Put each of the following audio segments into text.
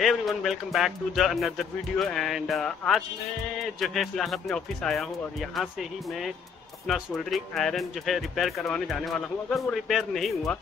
Hey everyone welcome back to the another video and आज मैं जो है फ़िलहाल अपने ऑफ़िस आया हूँ और यहाँ से ही मैं अपना सोल्डरिंग आयरन जो है रिपेयर करवाने जाने वाला हूँ। अगर वो रिपेयर नहीं हुआ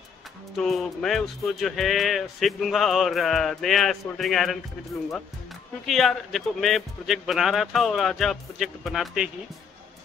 तो मैं उसको जो है फेंक दूँगा और uh, नया सोल्डरिंग आयरन खरीद लूँगा। क्योंकि यार देखो मैं प्रोजेक्ट बना रहा था और आज प्रोजेक्ट बनाते ही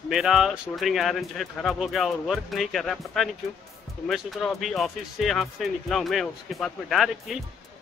मेरा सोल्डरिंग आयरन जो है ख़राब हो गया और वर्क नहीं कर रहा पता नहीं क्यों। तो मैं सोच रहा हूँ अभी ऑफ़िस से यहाँ से निकला हूँ मैं उसके बाद में डायरेक्टली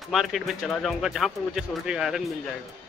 मार्केट में चला जाऊँगा जहाँ पर मुझे सोल्डरिंग आयरन मिल जाएगा।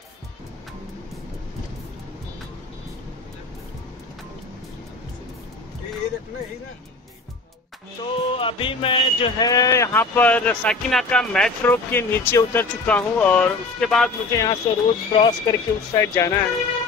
तो अभी मैं जो है यहाँ पर साकिना का मेट्रो के नीचे उतर चुका हूँ और उसके बाद मुझे यहाँ से रोड क्रॉस करके उस साइड जाना है।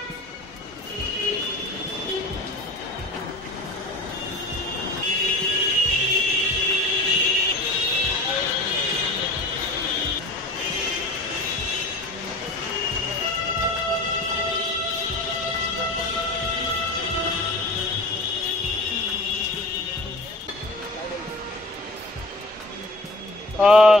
आ,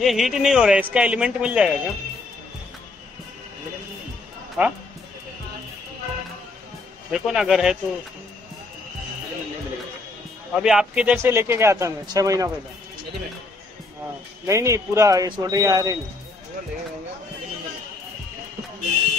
ये हीट नहीं हो रहा है इसका एलिमेंट मिल जाएगा क्या? हाँ? देखो ना अगर है तो। अभी आपके इधर से लेके गया था मैं छह महीना पहले। हाँ नहीं नहीं पूरा ये सोल्डर यहाँ आ रहे नहीं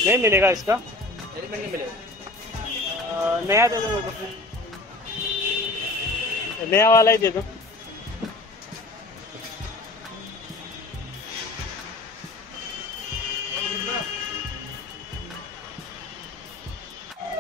नहीं मिलेगा इसका। नया दे दो नया वाला ही दे दो।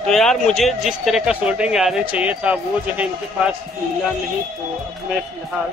तो यार मुझे जिस तरह का सोल्डरिंग आयरन चाहिए था, वो जो है इनके पास मिला नहीं तो अब मैं फ़िलहाल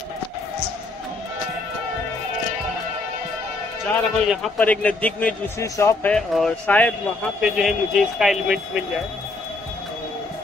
जा रहा हूँ। यहाँ पर एक नज़दीक में दूसरी शॉप है और शायद वहाँ पे जो है मुझे इसका एलिमेंट मिल जाए।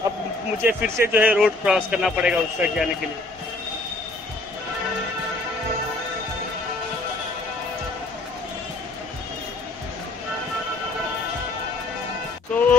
अब मुझे फिर से जो है रोड क्रॉस करना पड़ेगा उस साइड जाने के लिए।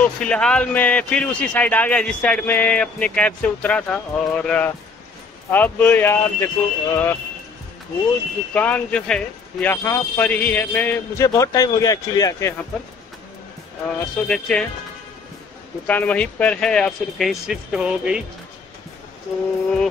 तो फ़िलहाल मैं फिर उसी साइड आ गया, जिस साइड में अपने कैब से उतरा था। और अब यार देखो वो दुकान जो है, यहाँ पर ही है। मैं, मुझे बहुत टाइम हो गया एक्चुअली आके यहाँ पर। सो देखते हैं। दुकान वहीं पर है, या फिर कहीं शिफ्ट हो गई। तो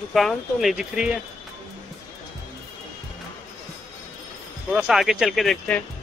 दुकान तो नहीं दिख रही है। थोड़ा सा आगे चल के देखते हैं।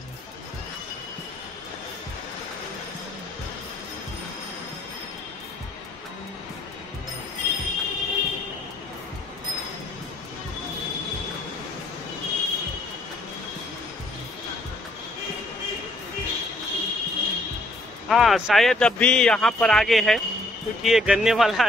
हाँ शायद अभी यहाँ पर आगे है क्योंकि ये गन्ने वाला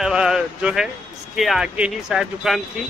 जो है इसके आगे ही शायद दुकान थी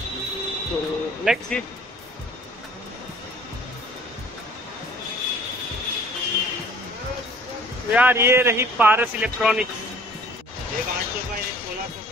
तो लेट्स सी यार ये रही पारस इलेक्ट्रॉनिक्स आठ सौ सोलह सौ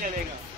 चलेगा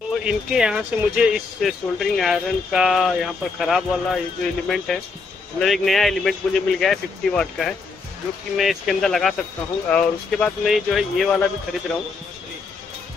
तो इनके यहाँ से मुझे इस सोल्डरिंग आयरन का यहाँ पर ख़राब वाला ये जो एलिमेंट है मतलब एक नया एलिमेंट मुझे मिल गया है फिफ्टी वाट का है, जो कि मैं इसके अंदर लगा सकता हूँ, और उसके बाद मैं जो है ये वाला भी खरीद रहा हूँ।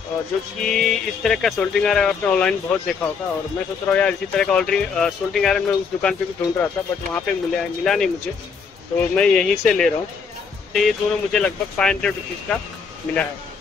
और जो कि इस तरह का सोल्डरिंग आयरन आपने ऑनलाइन बहुत देखा होगा, और मैं सोच रहा हूँ यार इसी तरह का ऑल्डरिंग सोल्डरिंग आयरन मैं उस दुकान पे भी ढूंढ रहा था बट वहाँ पे मिला मिला नहीं मुझे। तो मैं यहीं से ले रहा हूँ। तो ये दोनों मुझे लगभग फाइव हंड्रेड रुपीज़ का मिला है।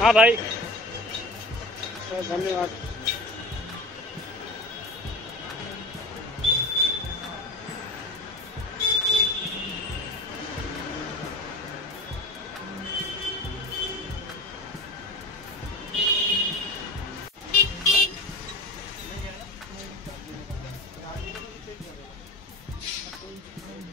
हाँ भाई। धन्यवाद।